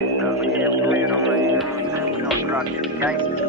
I gotta get my